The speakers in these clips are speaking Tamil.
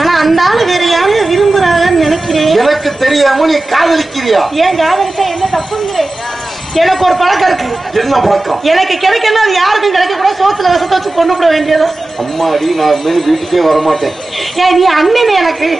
ஆனா அந்த ஆளு வேற யாரையும் விரும்புறாங்கன்னு நினைக்கிறேன். எனக்கு தெரியாம நீ காதலிக்கிறியா? ஏன் காதலிச்சா என்ன தப்புங்கிறேன் எனக்கு ஒரு பழக்கம் இருக்கு. என்ன பழக்கம்? எனக்கு கிடைக்கணும் அது யாருக்கும் கிடைக்க கூட சோத்துல விஷத்தை வச்சு கொண்டு விட வேண்டியது அம்மாடி நான் வீட்டுக்கே வரமாட்டேன். ஏன் நீ அண்ணன் எனக்கு.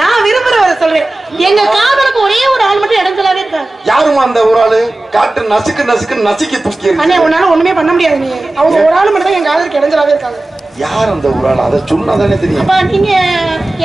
நான் விரும்புறவரை சொல்றேன். எங்க காதலுக்கு ஒரே ஒரு ஆள் மட்டும் இடைஞ்சலாவே இருக்கா யாருமா அந்த ஒரு ஆளு? காட்டு நசுக்கு நசுக்கு நசுக்கி தூக்கி அண்ணே. உன்னால ஒண்ணுமே பண்ண முடியாது நீ. அவங்க ஒரு ஆள் மட்டும் தான் என் காதலுக்கு இடைஞ்சலாவே இருக்காங்க. யார் அந்த ஒரு ஆள் அதை சொன்னா தானே தெரியும். அப்பா நீங்க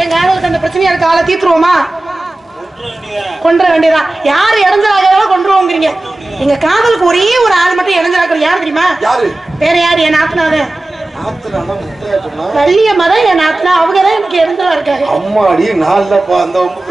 என் காதலுக்கு அந்த பிரச்சனையா இருக்க ஆளை தீர்த்துருவோமா? கொன்ற வேண்டியதா யாரு இடைஞ்சலாக கொண்டுருவோங்கிறீங்க எங்க காதலுக்கு ஒரே ஒரு ஆள் மட்டும் இடைஞ்சலாக்குற யார் தெரியுமா? யாரு? வேற யார்? என் நாத்தனாவே ஆத்துறானா முட்டையா சொன்னா? வள்ளியம்மா தான் என் நாத்தனா. அவங்க தான் எனக்கு இடைஞ்சலா இருக்காங்க. அம்மாடி அந்த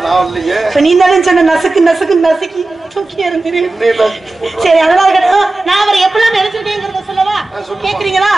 நான் இல்லையே. இப்ப நீ தானே சொன்ன நசுக்கு நசுக்கு நசுக்கி. தூக்கி என்னையில சரி அதெல்லாம் நான் அவரை எப்படிலாம் நினைச்சிருக்கேங்கிறத சொல்லவா. கேக்குறீங்களா?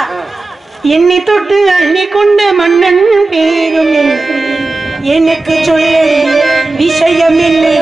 என்னை தொட்டு அள்ளி கொண்ட மன்னன் பேரும் என்று எனக்கு சொல்ல விஷயம் இல்லை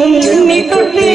என்னை தொட்டு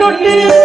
দুটি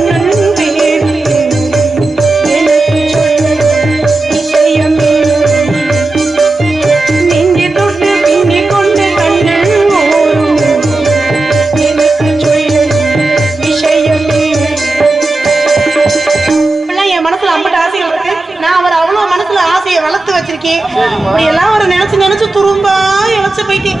நான் அவர் அவ்வளவு மனசுல ஆசையை வளர்த்து வச்சிருக்கேன். இப்படி எல்லாம் ஒரு நினைச்சு நினைச்சு துரும்பா இழைச்சு போயிட்டேன்.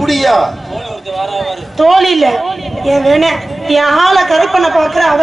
குடியா? தோழி இல்ல. என் வேண. என் ஆளை கரை பண்ண பாக்குற அவ